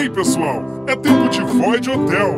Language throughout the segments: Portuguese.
Ei, pessoal, é tempo de Void Hotel.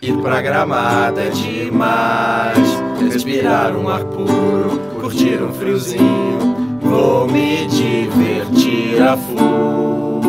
Ir pra gramada é demais. Respirar um ar puro, curtir um friozinho. Vou me divertir a full.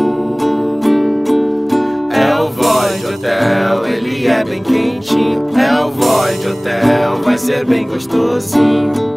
É o Void Hotel, ele é bem quentinho. É o Void Hotel, vai ser bem gostosinho.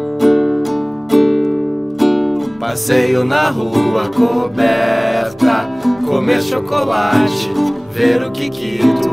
Passeio na rua coberta, comer chocolate, ver o Kikito.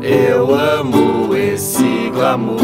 Eu amo esse glamour.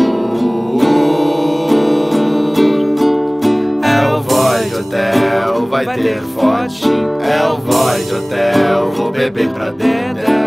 É o Void Hotel, vai ter fotinho. É o Void Hotel, vou beber pra dedéu.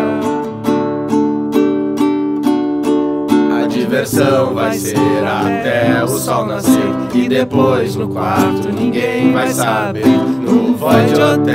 diversão vai ser até o sol nascer. E depois no quarto ninguém vai saber. No Void Hotel,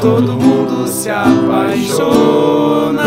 todo mundo se apaixona.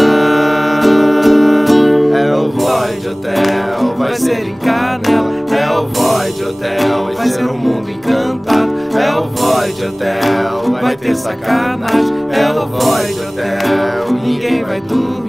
É o Void Hotel, vai ser em Canela. É o Void Hotel, vai ser um mundo encantado. É o Void Hotel, vai ter sacanagem. É o Void Hotel, ninguém vai dormir.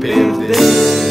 baby.